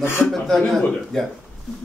На це питання. Я.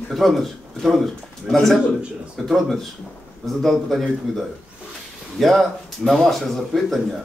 Петро Дмитрович, Петро Дмитрович, на це. Петро Дмитрович, ви задали питання, відповідаю. Я на ваше запитання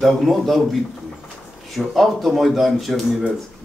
давно дав відповідь, що автомайдан Чернівецький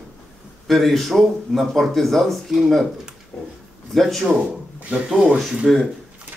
перейшов на партизанський метод. Для чого? Для того, щоб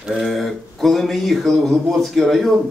е, коли ми їхали в Глибоцький район,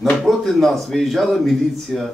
напроти нас виїжджала міліція,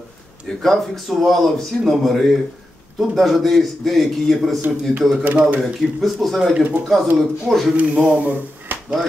яка фіксувала всі номери. Тут навіть деякі, є присутні телеканали, які безпосередньо показували кожен номер.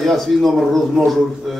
Я свій номер розмножу е,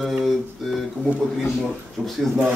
е, кому потрібно, щоб всі знали,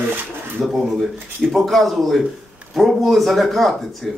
запомнили. І показували, пробували залякати цим.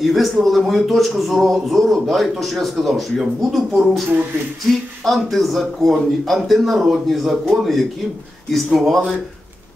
І висловили мою точку зору, і то, що я сказав, що я буду порушувати ті антизаконні, антинародні закони, які існували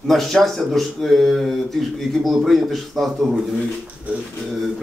на щастя, е, які були прийняті 16 грудня.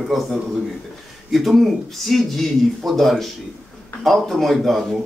Прекрасно розумієте. І тому всі дії подальші автомайдану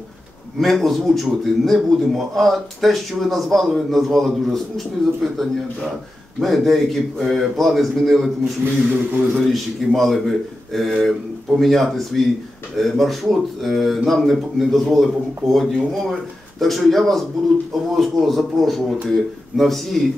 ми озвучувати не будемо. А те, що ви назвали, ви назвали дуже слушні запитання. Да. Ми деякі е, плани змінили, тому що ми їздили, коли заліщики мали би е, поміняти свій е, маршрут. Е, нам не, не дозволили погодні умови. Так що я вас буду обов'язково запрошувати на всі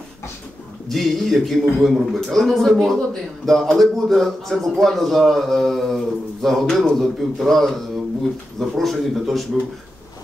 дії, які ми будемо робити. Але ми за будемо, півгодини. да, але буде це Але за буквально за, е, за годину, за півтора е, будуть запрошені для того, щоб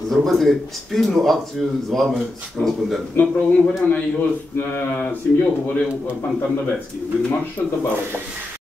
зробити спільну акцію з вами, з кореспондентом. Ну, про Унгуряна і його е, сім'ю говорив пан Тарновецький. Він може щось додати?